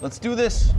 Let's do this.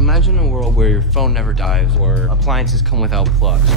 Imagine a world where your phone never dies or appliances come without plugs.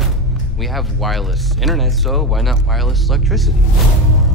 We have wireless internet, so why not wireless electricity?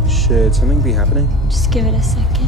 Should something be happening? Just give it a second.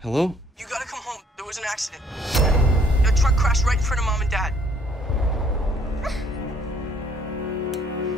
Hello? You gotta come home. There was an accident. A truck crashed right in front of mom and dad.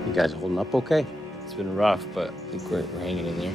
You guys holding up okay? It's been rough, but I think we're, we're hanging in there.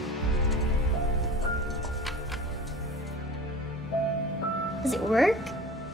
Does it work?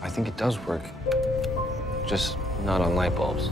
I think it does work. Just not on light bulbs.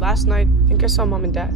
Last night, I think I saw mom and dad.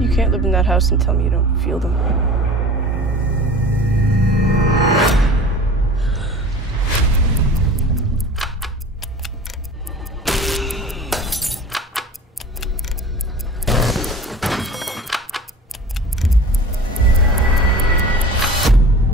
You can't live in that house and tell me you don't feel them.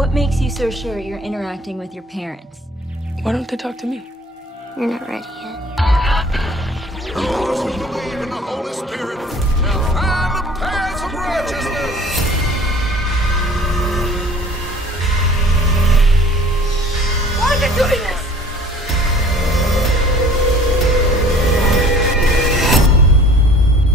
What makes you so sure you're interacting with your parents? Why don't they talk to me? You're not ready yet.